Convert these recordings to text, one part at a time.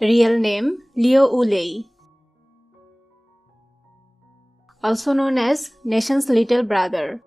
Real name Leo Wu Lei. Also known as Nation's Little Brother.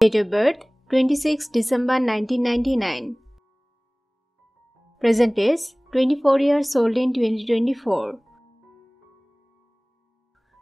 Date of birth 26 December 1999. Present age 24 years old in 2024.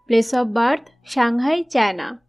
Place of birth Shanghai, China.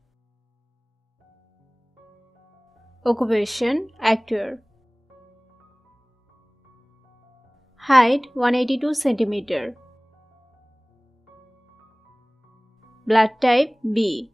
Occupation Actor. Height 182 cm. Blood type B.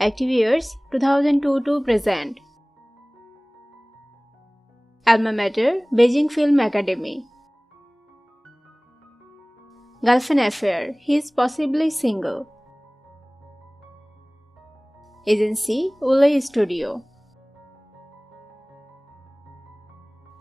Active years 2002 to present. Alma mater Beijing Film Academy. Girlfriend affair He is possibly single. Agency Wu Lei Studio.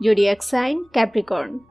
Zodiac sign Capricorn.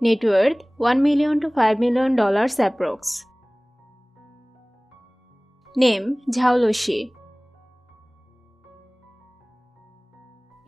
Net worth 1 million to 5 million dollars approx. Name Zhao Lusi.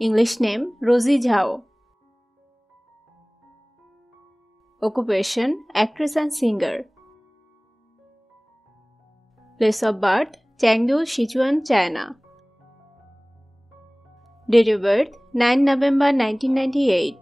English name Rosie Zhao. Occupation Actress and Singer. Place of birth Chengdu, Sichuan, China. Date of birth 9 November 1998.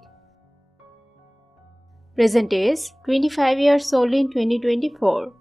Present age 25 years old in 2024.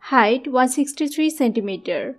Height 163 cm.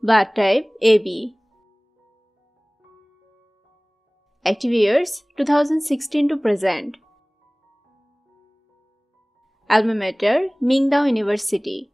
Blood type AB. Active years 2016 to present. Alma mater Mingdao University.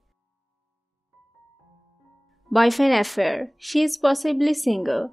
Boyfriend affair She is possibly single.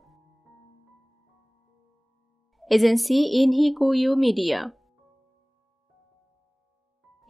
Agency Yinhe Kuyu Media.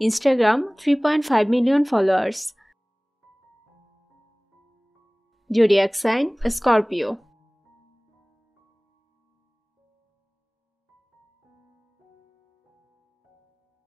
Instagram 3.5 million followers. Zodiac sign Scorpio.